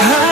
I